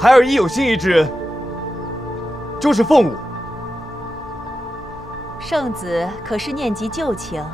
孩儿已有心仪之人，就是凤舞。圣子可是念及旧情，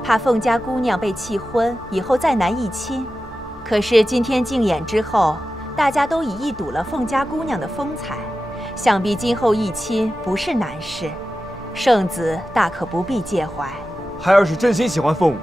怕凤家姑娘被气昏，以后再难议亲。可是今天竞演之后，大家都已一睹了凤家姑娘的风采，想必今后议亲不是难事。圣子大可不必介怀。孩儿是真心喜欢凤舞，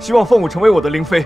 希望凤舞成为我的灵妃，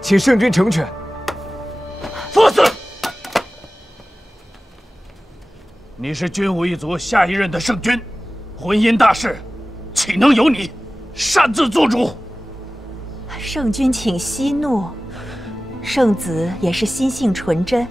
请圣君成全。你是军武一族下一任的圣君，婚姻大事，岂能由你擅自做主？圣君，请息怒。圣子也是心性纯真，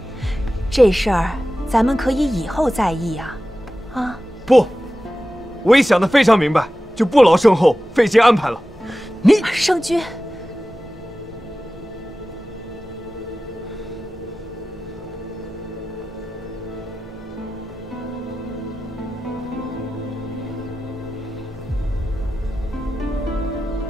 这事儿咱们可以以后再议啊！啊，不，我已想得非常明白，就不劳圣后费心安排了。你，圣君。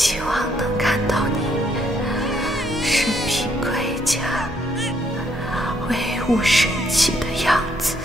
希望能看到你身披盔甲、威武神气的样子，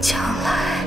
将来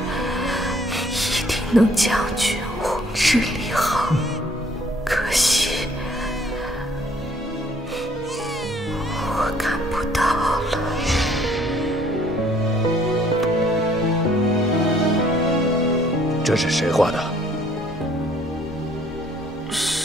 一定能将军武治理好。可惜我看不到了。这是谁画的？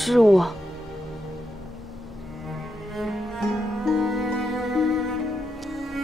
是我。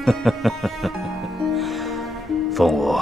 凤舞，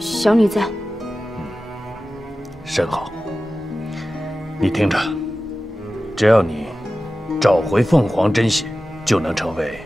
小女在。甚好。你听着，只要你找回凤凰真血，就能成为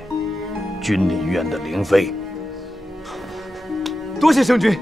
君临院的灵妃。多谢圣君。